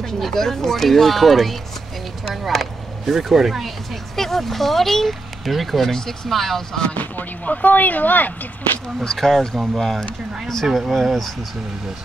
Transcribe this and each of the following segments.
bridge and you go to Okay, 41 you're recording. and you turn right. You're recording. Right, Wait, recording? You're recording. Six miles on 41. Recording what? It's going to There's cars going by. Turn right on Let's see what, that let's, let's see what it is.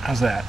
How's that?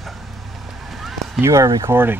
You are recording.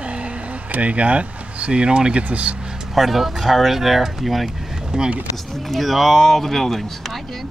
Uh, okay, you got it. So you don't want to get this part of the car right there. You want to you want to get this get all the buildings. I did.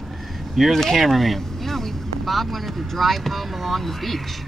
You're the cameraman. Yeah, we Bob wanted to drive home along the beach.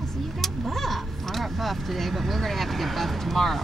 Oh, so you got buff. I got buff today, but we're going to have to get buff tomorrow.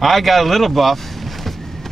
I got a little buff,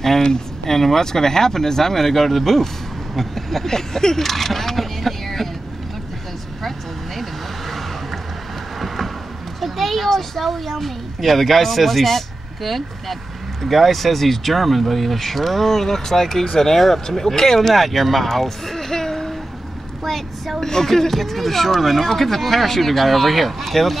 and and what's going to happen is I'm going to go to the booth. I went in there and looked at those pretzels and they didn't look very good. But they are so yummy. yeah, the guy Oh, says he's that good? That the guy says he's German, but he sure looks like he's an Arab to me. Okay, not your mouth. Wait, so Oh, get, get to the shoreline. Oh, get the parachuter guy over here. Okay, let's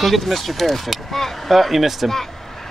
go get the Mr. Parachuter. That, Oh, you missed him. that,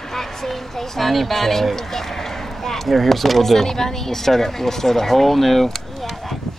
that same place. Sunny Okay. To get that. Here, here's what we'll do. We'll start a we'll start a whole new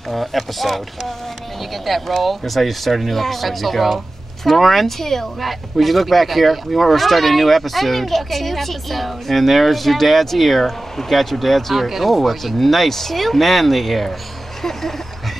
uh, episode. and you get that roll. Here's how you start a new episode. You go. Roll. Lauren, Two. Right. would you look back here? idea. We want we're starting a new I'm gonna episode. get Okay, new two to episode. eat. And there's your dad's ear. We got your dad's ear. Oh, for it's a nice Two? manly ear.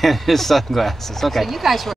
and his sunglasses. So Okay. you guys were